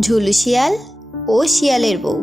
ঝুলু শিয়াল ও শিয়ালের বউ,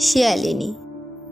শিয়ালিনী।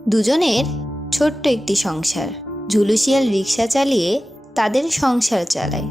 দুজনের ছোট্ট একটি সংসার। ঝুলু শিয়াল রিক্সা চালিয়ে তাদের সংসার চালায়।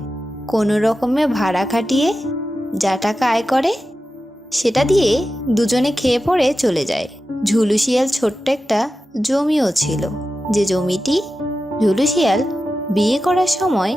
কোনো রকমে ভাড়া খাটিয়ে যা টাকা আয় করে, সেটা দিয়ে দুজনে খেয়ে পড়ে চলে যায়। ঝুলু শিয়াল ছোট্ট একটা জমিও ছিল। যে জমিটি ঝুলু শিয়াল বিয়ে করার সময়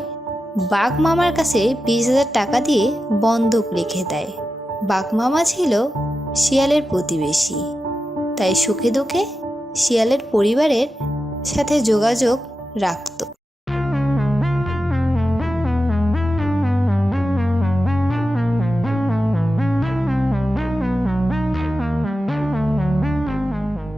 বাঘ মামার কাছে বিশ হাজার টাকা দিয়ে বন্ধক রেখে দেয়। বাঘ মামা ছিল শিয়ালের প্রতিবেশী। তাই সুখে দুঃখে শিয়ালের পরিবারের সাথে যোগাযোগ রাখত।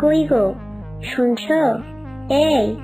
কই গো? শুনছো? এই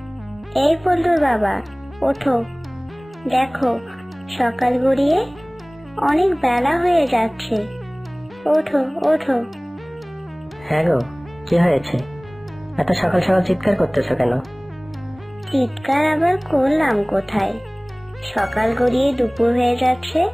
এই পল্টুর বাবা, ওঠো। দেখো, সকাল গড়িয়ে অনেক বেলা হয়ে যাচ্ছে। ওঠো ওঠো। হ্যাঁ গো কি হয়েছে? এত সকাল সকাল চিৎকার করতেছো কেন? চিৎকার আবার করলাম কোথায়? সকাল গড়িয়ে দুপুর হয়ে যাচ্ছে।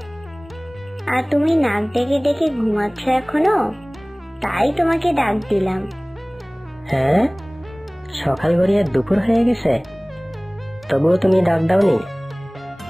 আর তুমি নাক ডেকে ডেকে ঘুমাচ্ছ এখনও? তাই তোমাকে ডাক দিলাম। হ্যাঁ? সকাল গড়িয়ে দুপুর হয়ে গেছে? তবুও তুমি ডাক দাওনি?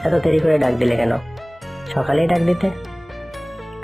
এত দেরি করে ডাক দিলে কেন? সকালেই ডাক দিতে।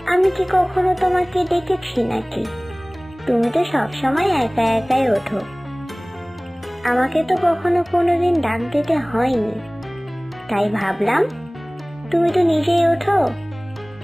আমি কি কখনো তোমাকে ডেকেছি নাকি? তুমি তো সবসময় একা একাই ওঠো। আমাকে তো কখনো কোনোদিন ডাক দিতে হয়নি। তাই ভাবলাম তুমি তো নিজেই ওঠো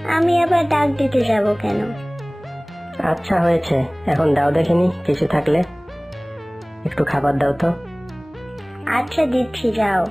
আমি আবার ডাক দিতে যাব কেন? আচ্ছা হয়েছে। এখন দাও দেখিনি কিছু থাকলে। একটু খাবার দাও তো। আচ্ছা দিচ্ছি যাও।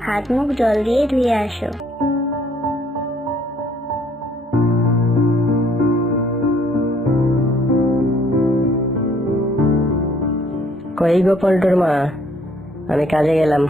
হাত মুখ জল দিয়ে ধুয়ে আসো। কই গো পল্টুর মা? আমি কাজে গেলাম।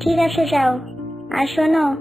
ঠিক আছে যাও। আর শোনো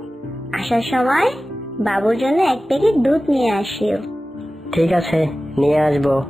আসার সময় বাবুর জন্য এক প্যাকেট দুধ নিয়ে আসিও। ঠিক আছে নিয়ে আসব।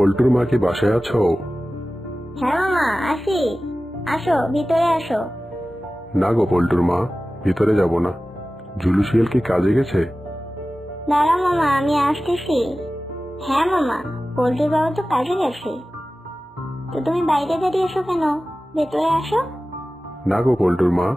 পল্টুর মা কি বাসায় আছো? হ্যাঁ মামা আসি। আসো ভিতরে আসো। না গো পল্টুর মা ভিতরে যাব না। জুলু শিয়াল কি কাজে গেছে? দাঁড়া মামা আমি আসতেছি। হ্যাঁ মামা পোল্ট্রি বাবা তো কাজে গেছে। তো তুমি বাইরে দাঁড়িয়ে এসো কেন? ভেতরে আসো। না গো পল্টুর মা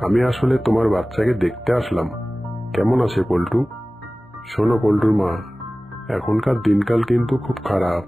আমি আসলে তোমার বাচ্চাকে দেখতে আসলাম। কেমন আছে পল্টু? শোনো পল্টুর মা এখনকার দিনকাল কিন্তু খুব খারাপ।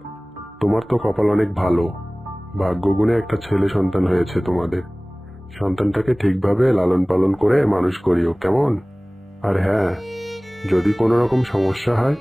তোমার তো কপাল অনেক ভালো। ভাগ্যগুণে একটা ছেলে সন্তান হয়েছে তোমাদের। সন্তানটাকে ঠিকভাবে লালন পালন করে মানুষ করিও কেমন? আর হ্যাঁ যদি কোনো রকম সমস্যা হয়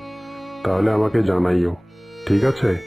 তাহলে আমাকে জানাইও। ঠিক আছে?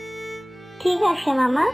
ঠিক আছে মামা।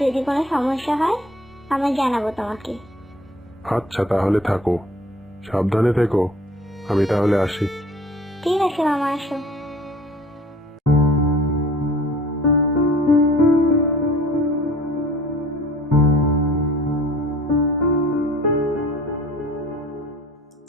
যদি কোনো সমস্যা হয় আমি জানাব তোমাকে। আচ্ছা তাহলে থাকো। সাবধানে থেকো। আমি তাহলে আসি। ঠিক আছে মামা আসো।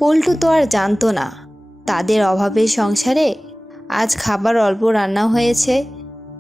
পল্টু তো আর জানতো না। তাদের অভাবে সংসারে আজ খাবার অল্প রান্না হয়েছে।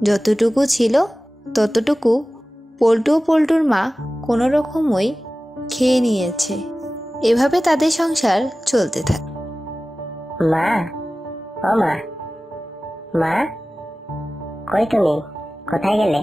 যতটুকু ছিল ততটুকু পল্টু ও পল্টুর মা কোনো রকমই খেয়ে নিয়েছে। এভাবে তাদের সংসার চলতে থাকে। মা, ও মা মা, কই তুমি? কোথায় গেলে?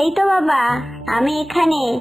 এই তো বাবা, আমি এখানে।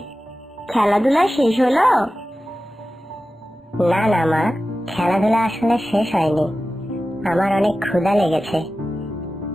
খেলাধুলা শেষ হলো? না না মা খেলাধুলা আসলে শেষ হয়নি। আমার অনেক ক্ষুধা লেগেছে।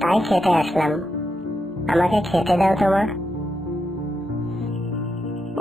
তাই খেতে আসলাম। আমাকে খেতে দাও তোমার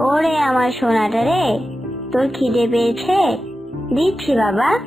ওরে আমার সোনাটা রে তোর খিদে পেয়েছে? দিচ্ছি বাবা।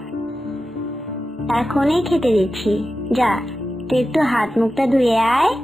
এখনই খেতে দিচ্ছি। যা তুই একটু হাত মুখটা ধুয়ে আয়।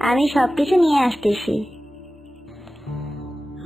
আমি সবকিছু নিয়ে আসতেছি।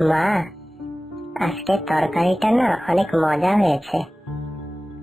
মা আজকে তরকারিটা না অনেক মজা হয়েছে।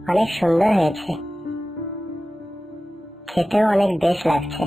অনেক সুন্দর হয়েছে। খেতেও অনেক বেশ লাগছে।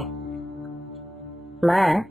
মা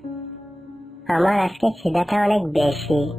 আমার আজকে খিদাটা অনেক বেশি।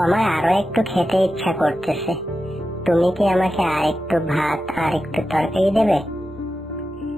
আমার আরও একটু খেতে ইচ্ছা করতেছে। তুমি কি আমাকে আর একটু ভাত আর একটু তরকারি দেবে?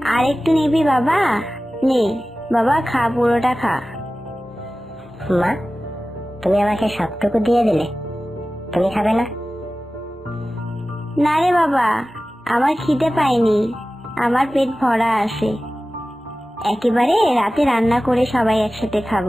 আর একটু নিবি বাবা। নে বাবা খা পুরোটা খা। মা তুমি আমাকে সবটুকু দিয়ে দিলে। তুমি খাবে না? না রে বাবা আমার খিদে পাইনি আমার পেট ভরা আছে একেবারে রাতে রান্না করে সবাই একসাথে খাব।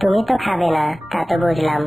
তুমি তো খাবে না তা তো বুঝলাম।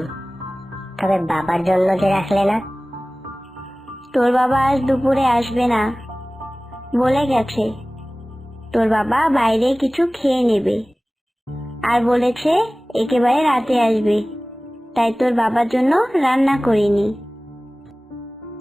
তবে বাবার জন্য যে রাখলে না? তোর বাবা আজ দুপুরে আসবে না। বলে গেছে। তোর বাবা বাইরে কিছু খেয়ে নেবে। আর বলেছে একেবারে রাতে আসবে। তাই তোর বাবার জন্য রান্না করিনি।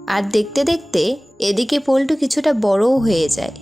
আর দেখতে দেখতে এদিকে পল্টু কিছুটা বড়ও হয়ে যায়।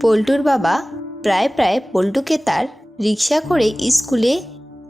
পল্টুর বাবা প্রায় প্রায় পল্টুকে তার রিক্সা করে স্কুলে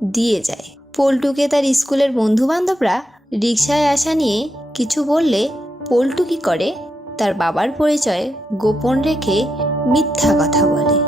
দিয়ে যায়। পল্টুকে তার স্কুলের বন্ধুবান্ধবরা রিক্সায় আসা নিয়ে কিছু বললে পল্টু কি করে? তার বাবার পরিচয় গোপন রেখে মিথ্যা কথা বলে।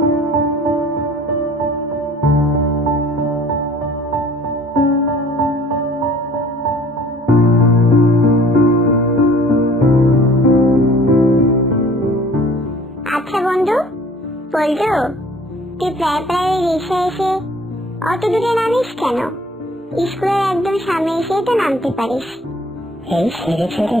নামতে এই ছেড়ে ছেড়ে।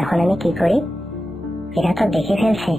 এখন আমি কি করি? এরা তো দেখে ফেলছে।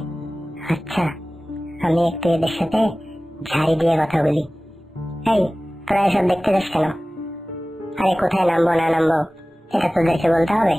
আচ্ছা আমি একটু এদের সাথে ঝাড়ি দিয়ে কথা বলি। এই তোরা এসব দেখতে যাস কেন? আরে কোথায় নামবো না নামবো এটা তোদেরকে বলতে হবে।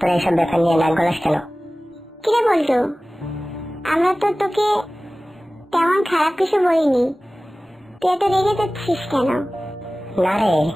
তোরা এসব ব্যাপার নিয়ে নাক গলাস কেন? কিরে বলতো আমরা তো তোকে তেমন খারাপ কিছু বলিনি। তুই এত রেগে যাচ্ছিস কেন? না রে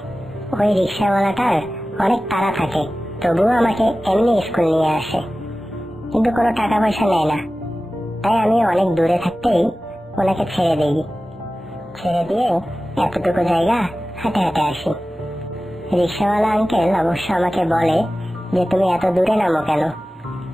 ওই রিক্সাওয়ালাটার অনেক তাড়া থাকে, তবুও আমাকে এমনি স্কুল নিয়ে আসে। কিন্তু কোনো টাকা পয়সা নেয় না। তাই আমি অনেক দূরে থাকতেই ওনাকে ছেড়ে দিই। ছেড়ে দিয়ে এতটুকু জায়গা হাঁটে হাঁটে আসি। রিক্সাওয়ালা আঙ্কেল অবশ্য আমাকে বলে যে, তুমি এত দূরে নামো কেন?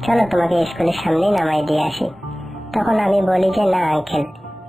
চলো তোমাকে স্কুলের সামনেই নামাই দিয়ে আসি। তখন আমি বলি যে, না আঙ্কেল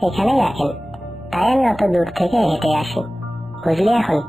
এখানেই রাখেন। তাই আমি অত দূর থেকে হেঁটে আসি। বুঝলি এখন?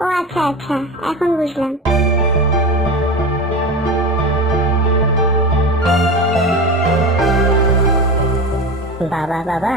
ও আচ্ছা আচ্ছা এখন বুঝলাম। বাবা বাবা।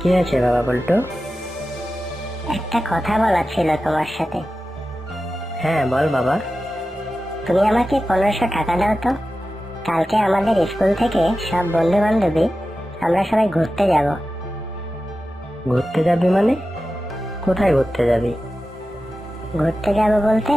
কি হয়েছে বাবা বলতো? একটা কথা বলা ছিল তোমার সাথে। হ্যাঁ বল বাবা। তুমি আমাকে পনেরোশো টাকা দাও তো। কালকে আমাদের স্কুল থেকে সব বন্ধু বান্ধবী আমরা সবাই ঘুরতে যাব। ঘুরতে যাবি মানে? কোথায় ঘুরতে যাবি? ঘুরতে যাব বলতে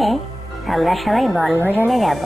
আমরা সবাই বনভোজনে যাব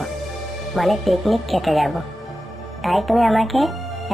মানে পিকনিক খেতে যাব। তাই তুমি আমাকে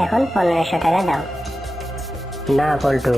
এখন পনেরোশো টাকা দাও। না পল্টু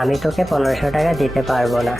আমি তোকে পনেরোশো টাকা দিতে পারব না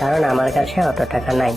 কারণ আমার কাছে অত টাকা নাই।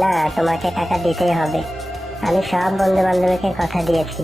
না তোমাকে টাকা দিতেই হবে। আমি সব বন্ধু বান্ধবীকে কথা দিয়েছি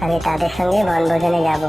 আমি তাদের সঙ্গে বনভোজনে যাব।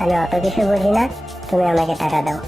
আমি অত কিছু বুঝি না তুমি আমাকে টাকা দাও।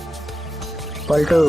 পল্টু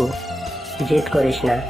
জিদ করিস না।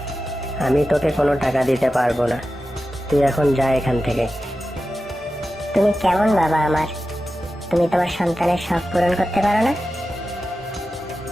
আমি তোকে কোনো টাকা দিতে পারব না। তুই এখন যা এখান থেকে। তুমি কেমন বাবা আমার? তুমি তোমার সন্তানের শখ পূরণ করতে পারো না?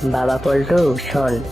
বাবা পল্টু শোন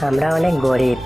আমরা অনেক গরিব।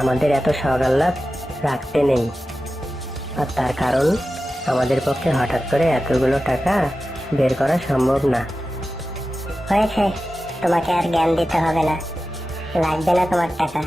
আমাদের এত শখ আহ্লাদ রাখতে নেই। আর তার কারণ আমাদের পক্ষে হঠাৎ করে এতগুলো টাকা বের করা সম্ভব না। হয়েছে তোমাকে আর জ্ঞান দিতে হবে না। লাগবে না তোমার টাকা।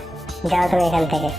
যাও তুমি এখান থেকে।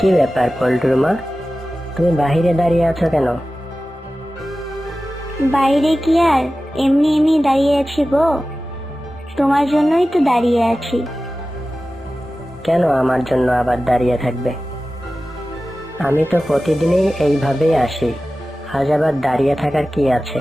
কি ব্যাপার পল্টুর মা তুমি বাহিরে দাঁড়িয়ে আছো কেন? বাইরে কি আর? এমনি এমনি দাঁড়িয়ে আছি গো। তোমার জন্যই তো দাঁড়িয়ে আছি। কেন আমার জন্য আবার দাঁড়িয়ে থাকবে? আমি তো প্রতিদিনই এইভাবেই আসি। আজ আবার দাঁড়িয়ে থাকার কি আছে?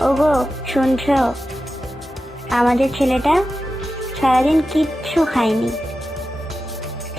ওগো, শুনছ? আমাদের ছেলেটা সারাদিন কিচ্ছু খায়নি।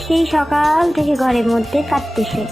সেই সকাল থেকে ঘরের মধ্যে কাঁদতেছে।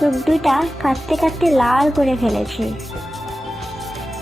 চোখ দুইটা কাঁদতে কাঁদতে লাল করে ফেলেছে।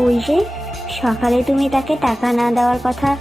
ওই যে, সকালে তুমি তাকে টাকা না দেওয়ার কথা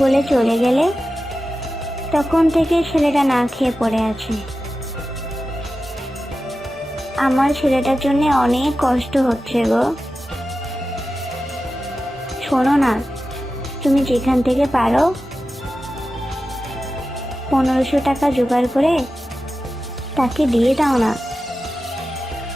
বলে চলে গেলে তখন থেকে ছেলেটা না খেয়ে পড়ে আছে। আমার ছেলেটার জন্য অনেক কষ্ট হচ্ছে গো। শোনো না, তুমি যেখান থেকে পারো, পনেরোশো টাকা জোগাড় করে তাকে দিয়ে দাও না।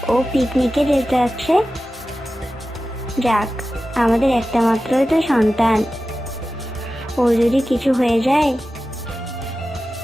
ও পিকনিকে যেতে যাচ্ছে। যাক, আমাদের একটা মাত্রই তো সন্তান। ও যদি কিছু হয়ে যায়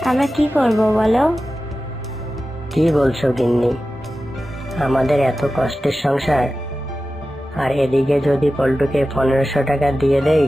আমরা কি করব বলো? কি বলছো গিন্নি? আমাদের এত কষ্টের সংসার। আর এদিকে যদি পল্টুকে পনেরোশো টাকা দিয়ে দেই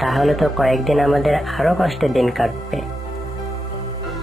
তাহলে তো কয়েকদিন আমাদের আরও কষ্টের দিন কাটবে।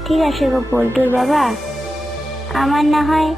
ঠিক আছে গো পল্টুর বাবা। আমার না হয়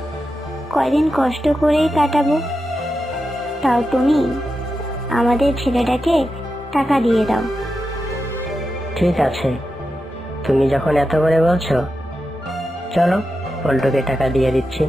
কয়দিন কষ্ট করেই কাটাবো। তাও তুমি আমাদের ছেলেটাকে টাকা দিয়ে দাও। ঠিক আছে। তুমি যখন এত করে বলছো চলো পল্টুকে টাকা দিয়ে দিচ্ছি।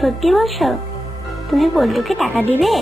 সত্যি বলছো? তুমি পল্টুকে টাকা দিবে?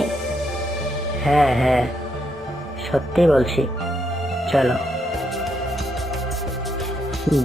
হ্যাঁ হ্যাঁ সত্যি বলছি। চলো।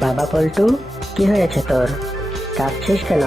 বাবা পল্টু কি হয়েছে তোর? কাঁদছিস কেন?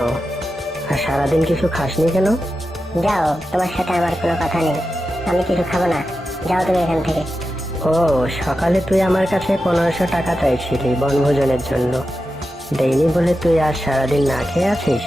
আর সারাদিন কিছু খাসনি কেন? যাও তোমার সাথে আমার কোনো কথা নেই। আমি কিছু খাব না। যাও তুমি এখান থেকে। ও, সকালে তুই আমার কাছে পনেরোশো টাকা চাইছিলি বনভোজনের জন্য। দেইনি বলে তুই আজ সারাদিন না খেয়ে আছিস?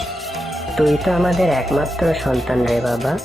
তুই তো আমাদের একমাত্র সন্তান রে বাবা।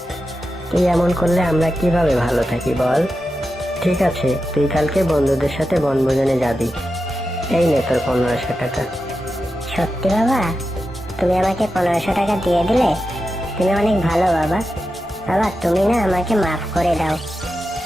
তুই এমন করলে আমরা কীভাবে ভালো থাকি বল? ঠিক আছে, তুই কালকে বন্ধুদের সাথে বনভোজনে যাবি। এই নে তোর পনেরোশো টাকা। সত্যি বাবা? তুমি আমাকে পনেরোশো টাকা দিয়ে দিলে? তুমি অনেক ভালো বাবা। বাবা, তুমি না আমাকে মাফ করে দাও।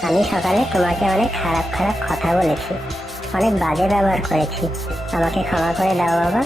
আমি সকালে তোমাকে অনেক খারাপ খারাপ কথা বলেছি। অনেক বাজে ব্যবহার করেছি। আমাকে ক্ষমা করে দাও, বাবা।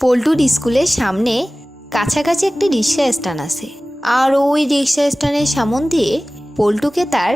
পল্টুর স্কুলের সামনে কাছাকাছি একটি রিক্সা স্ট্যান্ড আছে। আর ওই রিক্সা স্ট্যান্ডের সামন দিয়ে পল্টুকে তার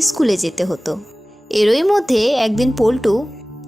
স্কুলে যেতে হতো। এরই মধ্যে একদিন পল্টু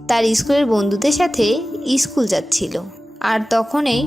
তার স্কুলের বন্ধুদের সাথে স্কুল যাচ্ছিল। আর তখনই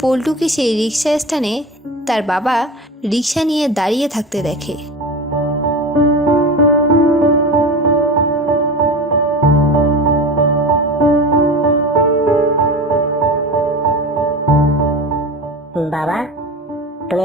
পল্টুকে সেই রিক্সা স্ট্যান্ডে তার বাবা রিক্সা নিয়ে দাঁড়িয়ে থাকতে দেখে।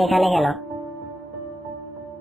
এখানে কেন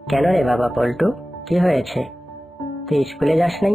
কেন রে বাবা পল্টু? কি হয়েছে? তুই স্কুলে যাস নাই?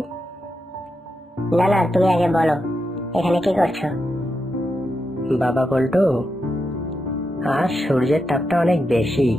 না না তুমি আগে বলো এখানে কি করছ? বাবা পল্টু আজ সূর্যের তাপটা অনেক বেশি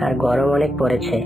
আর গরম অনেক পড়েছে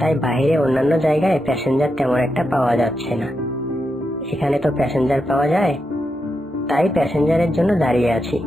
তাই বাইরে অন্যান্য জায়গায় প্যাসেঞ্জার তেমন একটা পাওয়া যাচ্ছে না। এখানে তো প্যাসেঞ্জার পাওয়া যায় তাই প্যাসেঞ্জারের জন্য দাঁড়িয়ে আছি।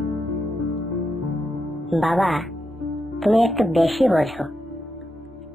বাবা তুমি একটু বেশি বোঝো।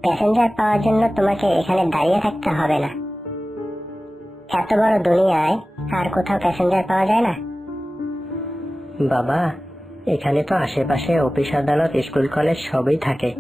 প্যাসেঞ্জার পাওয়ার জন্য তোমাকে এখানে দাঁড়িয়ে থাকতে হবে না। এত বড় দুনিয়ায় আর কোথাও প্যাসেঞ্জার পাওয়া যায় না। বাবা এখানে তো আশেপাশে অফিস আদালত স্কুল কলেজ সবই থাকে।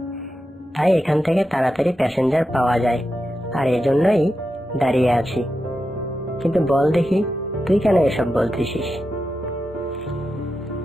তাই এখান থেকে তাড়াতাড়ি প্যাসেঞ্জার পাওয়া যায়। আর এজন্যই দাঁড়িয়ে আছি। কিন্তু বল দেখি তুই কেন এসব বলতেছিস?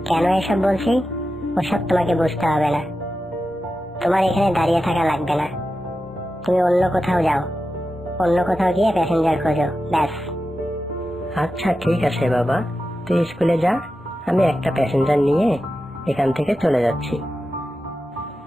কেন এসব বলছি? ওসব তোমাকে বুঝতে হবে না। তোমার এখানে দাঁড়িয়ে থাকা লাগবে না। তুমি অন্য কোথাও যাও। অন্য কোথাও গিয়ে প্যাসেঞ্জার খোঁজো ব্যাস। আচ্ছা ঠিক আছে বাবা। তুই স্কুলে যা আমি একটা প্যাসেঞ্জার নিয়ে এখান থেকে চলে যাচ্ছি।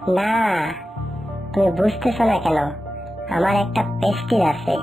না তুমি বুঝতেছো না কেন? আমার একটা পেস্টিজ আছে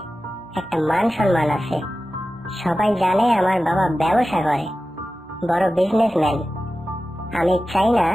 একটা মান সম্মান আছে। সবাই জানে আমার বাবা ব্যবসা করে বড় বিজনেসম্যান আমি চাই না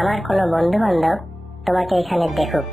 আমার কোনো বন্ধু বান্ধব তোমাকে এখানে দেখুক।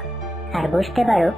আর বুঝতে পারো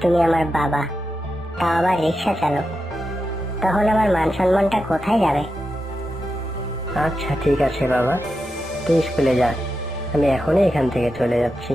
তুমি আমার বাবা। তা আবার রিক্সা চালক। তখন আমার মান সম্মানটা কোথায় যাবে? আচ্ছা ঠিক আছে বাবা। তুই স্কুলে যা। আমি এখনই এখান থেকে চলে যাচ্ছি।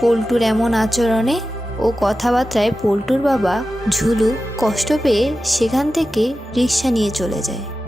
পল্টুর এমন আচরণে ও কথাবার্তায় পল্টুর বাবা ঝুলু কষ্ট পেয়ে সেখান থেকে রিক্সা নিয়ে চলে যায়।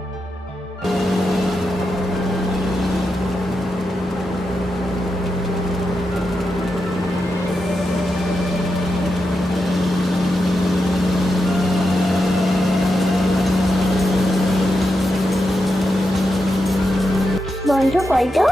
বন্ধু পল্টু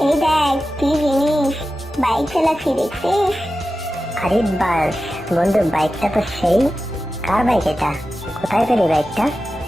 এই দেখ কি জিনিস? বাইক চালাচ্ছি দেখছিস? আরে বাস বন্ধু বাইকটা তো সেই। কার বাইক এটা? কোথায় পেলি বাইকটা?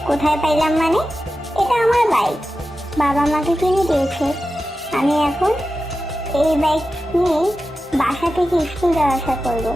কোথায় পাইলাম মানে? এটা আমার বাইক। বাবা আমাকে কিনে দিয়েছে। আমি এখন এই বাইক নিয়ে বাসা থেকে স্কুল যাওয়া আসা করব।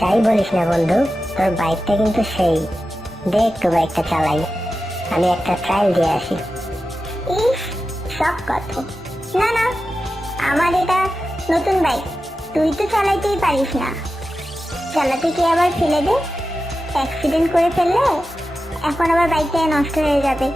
যাই বলিস না বন্ধু তোর বাইকটা কিন্তু সেই। দে একটু বাইকটা চালাই। আমি একটা ট্রায়াল দিয়ে আসি। সব কত না না, আমার এটা নতুন বাইক তুই তো চালাইতেই পারিস না। চালাতে কি আবার ফেলে দে? অ্যাক্সিডেন্ট করে ফেললে এখন আবার বাইকটা নষ্ট হয়ে যাবে।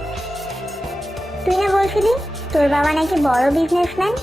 তুই না বলছিলি, তোর বাবা নাকি বড় বিজনেসম্যান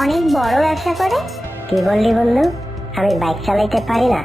অনেক বড় ব্যবসা করে। কি বললি বন্ধু? আমি বাইক চালাইতে পারি না।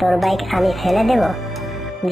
তোর বাইক আমি ফেলে দেব।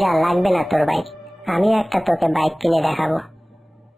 যা লাগবে না তোর বাইক আমি একটা তোকে বাইক কিনে দেখাবো।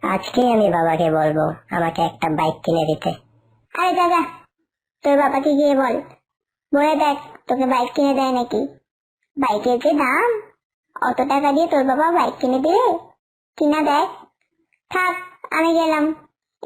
আজকেই আমি বাবাকে বলব, আমাকে একটা বাইক কিনে দিতে। আরে দাদা, তোর বাবাকে গিয়ে বল। বলে দেখ, তোকে বাইক কিনে দেয় নাকি? বাইকের যে দাম, অত টাকা দিয়ে তোর বাবা বাইক কিনে দিলে কিনা দেখ। থাক, আমি গেলাম।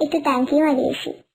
একটু ট্যাঙ্কি মারিয়ে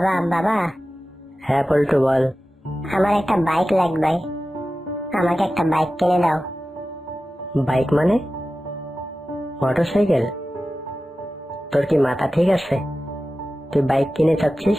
বাবা বাবা। হ্যাঁ পল্টু বল। আমার একটা বাইক লাগবে আমাকে একটা বাইক কিনে দাও। বাইক মানে? মোটরসাইকেল তোর কি মাথা ঠিক আছে? তুই বাইক কিনে চাচ্ছিস?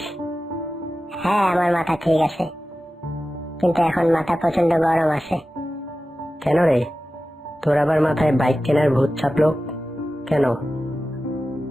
হ্যাঁ আমার মাথা ঠিক আছে। কিন্তু এখন মাথা প্রচণ্ড গরম আছে। কেন রে? তোর আবার মাথায় বাইক কেনার ভূত চাপলো? কেন?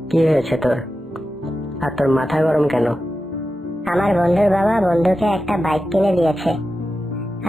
কি হয়েছে তোর? আর তোর মাথা গরম কেন? আমার বন্ধুর বাবা বন্ধুকে একটা বাইক কিনে দিয়েছে।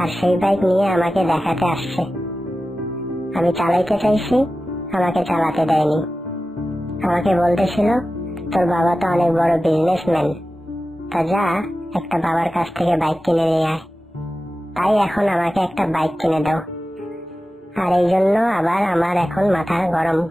আর সেই বাইক নিয়ে আমাকে দেখাতে আসছে। আমি চালাইতে চাইছি আমাকে চালাতে দেয়নি। আমাকে বলতেছিল তোর বাবা তো অনেক বড় বিজনেসম্যান তা যা একটা বাবার কাছ থেকে বাইক কিনে নিয়ে আয়। তাই এখন আমাকে একটা বাইক কিনে দাও। আর এই জন্য আবার আমার এখন মাথা গরম।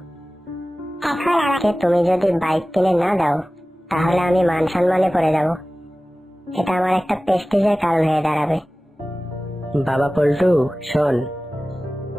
এখন আমাকে তুমি যদি বাইক কিনে না দাও তাহলে আমি মান সম্মানে পড়ে যাব। এটা আমার একটা প্রেস্টিজের কারণ হয়ে দাঁড়াবে। বাবা পল্টু, শোন।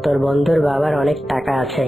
তোর বন্ধুর বাবার অনেক টাকা আছে।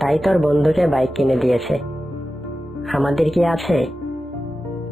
তাই তোর বন্ধুকে বাইক কিনে দিয়েছে। আমাদের কি আছে?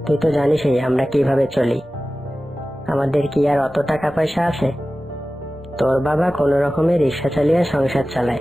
তুই তো জানিসই আমরা কীভাবে চলি। আমাদের কি আর অত টাকা পয়সা আছে? তোর বাবা কোনো রকমে রিক্সা চালিয়ে সংসার চালায়।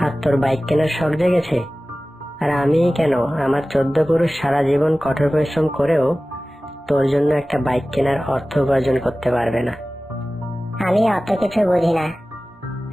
আর তোর বাইক কেনার শখ জেগেছে? আর আমি কেন আমার চোদ্দ পুরুষ সারা জীবন কঠোর পরিশ্রম করেও তোর জন্য একটা বাইক কেনার অর্থ উপার্জন করতে পারবে না। আমি অত কিছু বুঝি না।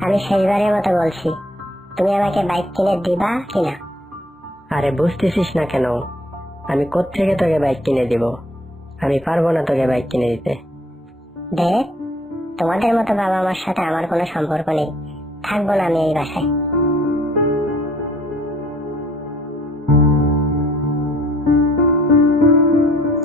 আমি শেষবারের মতো বলছি তুমি আমাকে বাইক কিনে দিবা কিনা আরে বুঝতেছিস না কেন? আমি কোত্থেকে তোকে বাইক কিনে দিব? আমি পারব না তোকে বাইক কিনে দিতে। দেখ তোমাদের মতো বাবা মার সাথে আমার কোনো সম্পর্ক নেই। থাকব না আমি এই বাসায়।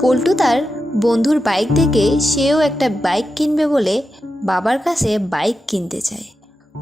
পল্টু তার বন্ধুর বাইক দেখে সেও একটা বাইক কিনবে বলে বাবার কাছে বাইক কিনতে চায়।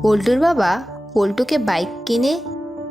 পল্টুর বাবা পল্টুকে বাইক কিনে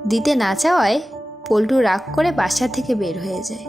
দিতে না চাওয়ায় পল্টু রাগ করে বাসা থেকে বের হয়ে যায়।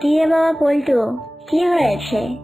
কি বাবা পল্টু কি হয়েছে?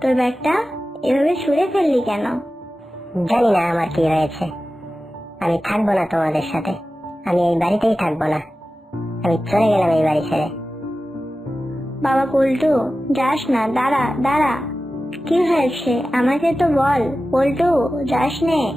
তোর ব্যাগটা এভাবে ছুঁড়ে ফেললি কেন? জানি না আমার কি হয়েছে। আমি থাকব না তোমাদের সাথে। আমি এই বাড়িতেই থাকব না। আমি চলে গেলাম এই বাড়ি ছেড়ে। বাবা পল্টু যাস না দাঁড়া দাঁড়া। কি হয়েছে? আমাকে তো বল পল্টু যাস নে।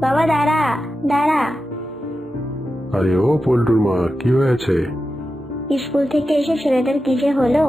বাবা দাঁড়া দাঁড়া। আরে ও পল্টুর মা কি হয়েছে? স্কুল থেকে এসে ছেলেটার কি যে হলো?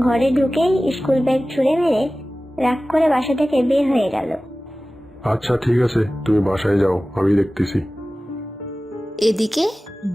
ঘরে ঢুকেই স্কুল ব্যাগ ছুঁড়ে মেরে রাগ করে বাসা থেকে বের হয়ে গেল। আচ্ছা ঠিক আছে তুমি বাসায় যাও আমি দেখতেছি। এদিকে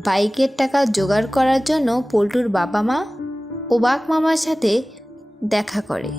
বাইকের টাকা জোগাড় করার জন্য পল্টুর বাবা মা ও বাঘ মামার সাথে দেখা করে।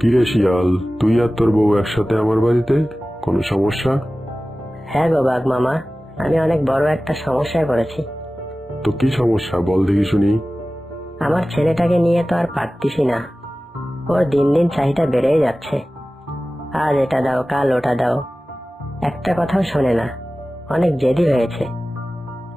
কিরে শিয়াল তুই আর তোর বউ একসাথে আমার বাড়িতে? কোনো সমস্যা? হ্যাঁ গো বাঘ মামা আমি অনেক বড় একটা সমস্যায় পড়েছি। তো কি সমস্যা বল দেখি শুনি। আমার ছেলেটাকে নিয়ে তো আর পারতিসি না। ওর দিন দিন চাহিদা বেড়েই যাচ্ছে। আজ এটা দাও, কাল ওটা দাও। একটা কথাও শোনে না। অনেক জেদি হয়েছে।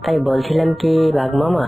তাই বলছিলাম কি, বাঘ মামা,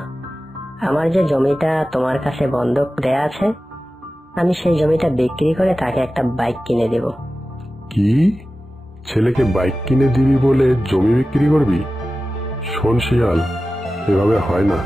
আমার যে জমিটা তোমার কাছে বন্ধক দেয়া আছে, আমি সেই জমিটা বিক্রি করে তাকে একটা বাইক কিনে দেব। কি? ছেলেকে বাইক কিনে দিবি বলে জমি বিক্রি করবি? শোন শিয়াল, এভাবে হয় না।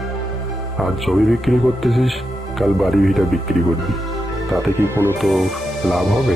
আজ জমি বিক্রি করতেছিস, কাল বাড়ি ভিটা বিক্রি করবি। তাতে কি কোনো তোর লাভ হবে?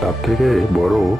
তার থেকে বড়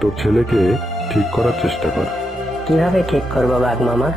তোর ছেলেকে ঠিক করার চেষ্টা কর। কীভাবে ঠিক করব বাঘ মামা?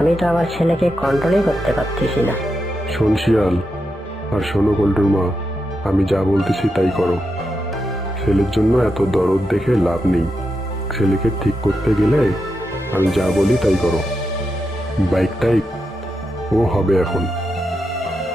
আমি তো আমার ছেলেকে কন্ট্রোলই করতে পারতেছি না। শোন শিয়াল আর শোনো কল্টুর মা আমি যা বলতেছি তাই করো। ছেলের জন্য এত দরদ দেখে লাভ নেই। ছেলেকে ঠিক করতে গেলে আমি যা বলি তাই করো। বাইকটাই ও হবে এখন।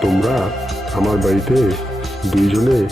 তোমরা আমার বাড়িতে দুইজনে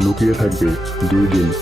লুকিয়ে থাকবে দুই দিন।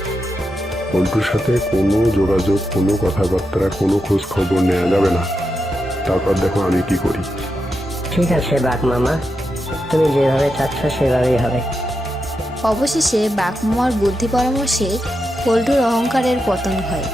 পল্টুর সাথে কোনো যোগাযোগ কোনো কথাবার্তা কোনো খোঁজ খবর নেওয়া যাবে না। তারপর দেখো আমি কি করি। ঠিক আছে বাঘ মামা তুমি যেভাবে চাচ্ছ সেভাবেই হবে। অবশেষে বাঘমামার বুদ্ধি পরামর্শে পল্টুর অহংকারের পতন হয়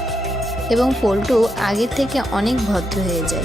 এবং পল্টু আগের থেকে অনেক ভদ্র হয়ে যায়।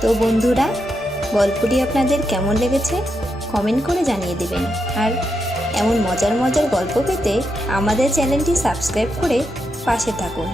তো বন্ধুরা গল্পটি আপনাদের কেমন লেগেছে? কমেন্ট করে জানিয়ে দেবেন। আর এমন মজার মজার গল্প পেতে আমাদের চ্যানেলটি সাবস্ক্রাইব করে পাশে থাকুন।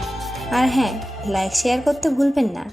আর হ্যাঁ লাইক শেয়ার করতে ভুলবেন না।